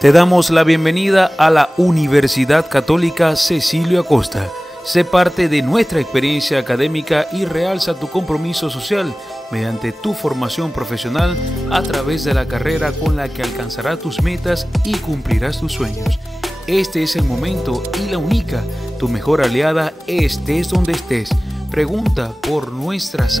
Te damos la bienvenida a la Universidad Católica Cecilio Acosta. Sé parte de nuestra experiencia académica y realza tu compromiso social mediante tu formación profesional a través de la carrera con la que alcanzarás tus metas y cumplirás tus sueños. Este es el momento y la única, tu mejor aliada, estés donde estés. Pregunta por nuestras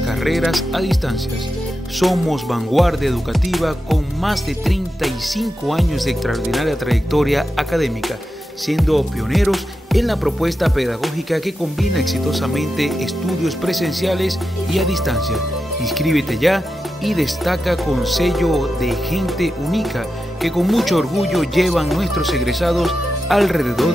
carreras a distancias. Somos vanguardia educativa con más de 35 años de extraordinaria trayectoria académica, siendo pioneros en la propuesta pedagógica que combina exitosamente estudios presenciales y a distancia. Inscríbete ya y destaca con sello de gente única que con mucho orgullo llevan nuestros egresados alrededor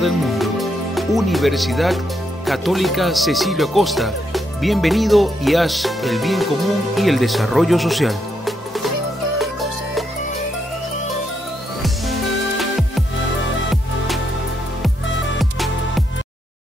del mundo. Universidad Católica Cecilio Acosta, bienvenido y haz el bien común y el desarrollo social.